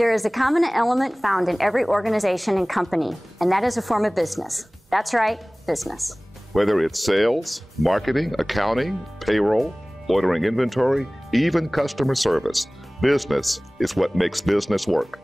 There is a common element found in every organization and company, and that is a form of business. That's right, business. Whether it's sales, marketing, accounting, payroll, ordering inventory, even customer service, business is what makes business work.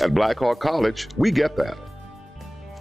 At Black Hawk College, we get that.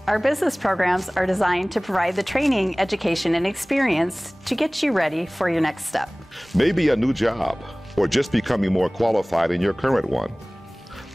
Our business programs are designed to provide the training, education, and experience to get you ready for your next step. Maybe a new job, or just becoming more qualified in your current one.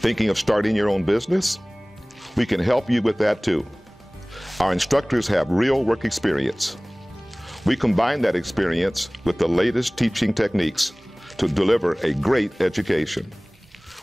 Thinking of starting your own business? We can help you with that too. Our instructors have real work experience. We combine that experience with the latest teaching techniques to deliver a great education.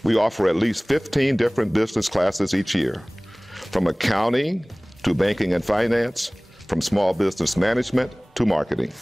We offer at least 15 different business classes each year, from accounting to banking and finance, from small business management to marketing.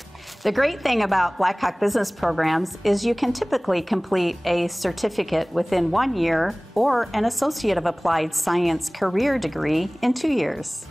The great thing about Black Hawk Business Programs is you can typically complete a certificate within one year or an Associate of Applied Science career degree in two years.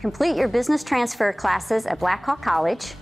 Complete your business transfer classes at Black Hawk College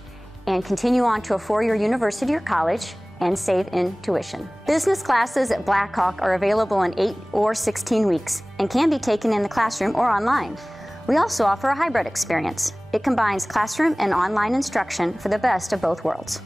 and continue on to a four-year university or college and save in tuition. Business classes at Black Hawk are available in 8 or 16 weeks and can be taken in the classroom or online. We also offer a hybrid experience. It combines classroom and online instruction for the best of both worlds.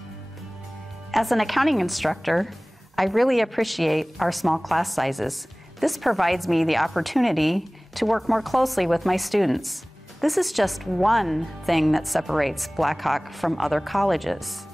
As an accounting instructor, I really appreciate our small class sizes. This provides me the opportunity to work more closely with my students. This is just one thing that separates Black Hawk from other colleges.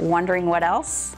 Wondering what else?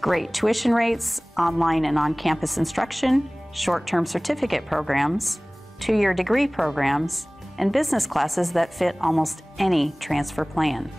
Great tuition rates, online and on-campus instruction, short-term certificate programs, two-year degree programs, and business classes that fit almost any transfer plan.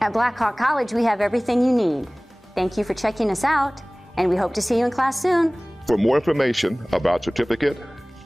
At Black Hawk College, we have everything you need. Thank you for checking us out, and we hope to see you in class soon. For more information about certificate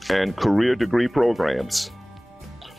and career degree programs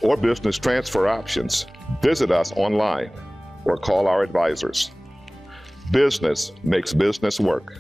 or business transfer options, visit us online or call our advisors. Business makes business work.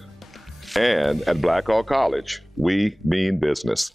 And at Black Hawk College, we mean business.